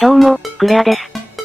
どうも、クレアです。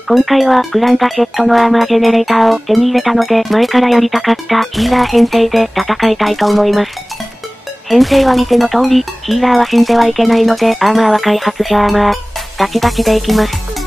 今回はクランガシェットのアーマージェネレーターを手に入れたので前からやりたかったヒーラー編成で戦いたいと思います。編成は見ての通り、ヒーラーは死んではいけないのでアーマーは開発者アーマー。ガチガチでいきます。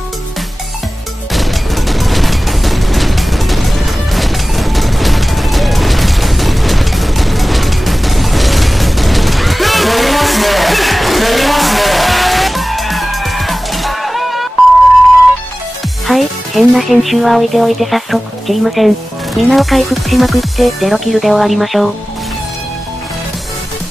変な編集は置いておいて早速、チーム戦。皆を回復しまくって、ゼロキルで終わりましょう。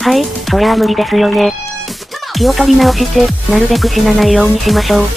はい、そりゃあ無理ですよね。気を取り直して、なるべく死なないようにしましょう。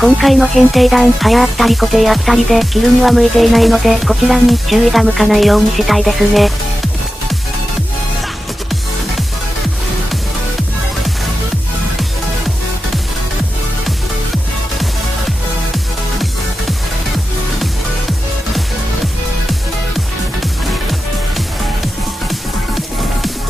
今回の編成弾、早あったり固定あったりで、キルには向いていないので、こちらに注意が向かないようにしたいですね。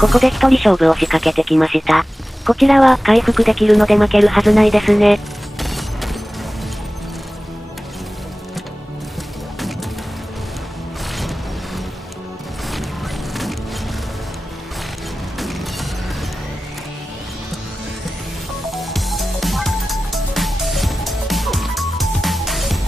ここで一人勝負を仕掛けてきました。こちらは回復できるので負けるはずないですね。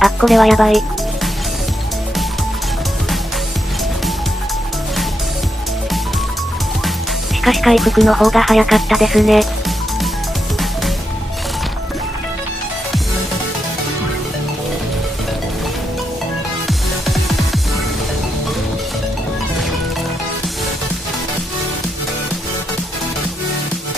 あ、これはやばい。しかし回復の方が早かったですね。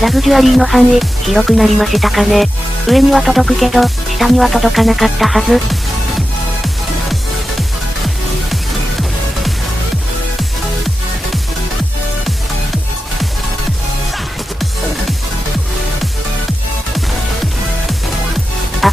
ラグジュアリーの範囲、広くなりましたかね。上には届くけど、下には届かなかったはず。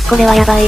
これはやばい。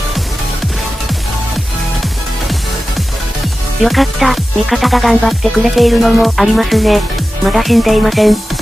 よかった、味方が頑張ってくれているのもありますね。まだ死んでいません。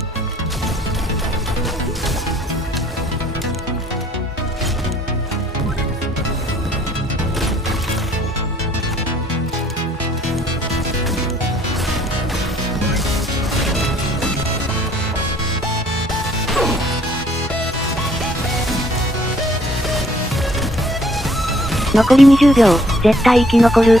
残り20秒、絶対生き残る。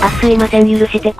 あ、すいません、許して。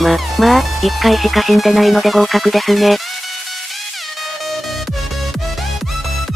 ま、まあ、一回しか死んでないので合格ですね。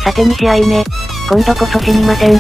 さて2試合目。今度こそ死にません。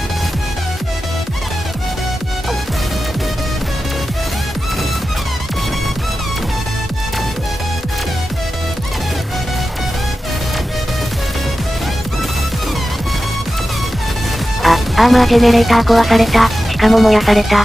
あ、アーマージェネレーター壊された。しかも燃やされた。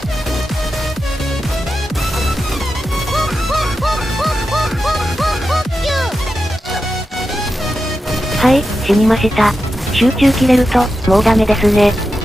はい、死にました。集中切れると、もうダメですね。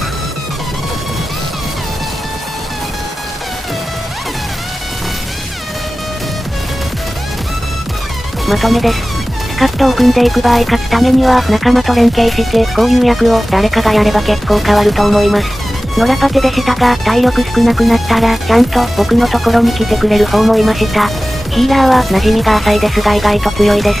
まとめです。スカットを組んでいく場合勝つためには仲間と連携して、こういう役を誰かがやれば結構変わると思います。野良パテでしたが、体力少なくなったら、ちゃんと僕のところに来てくれる方もいました。ヒーラーは馴染みが浅いですが意外と強いです。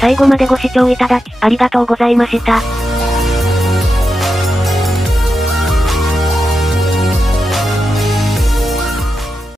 最後までご視聴いただき、ありがとうございました。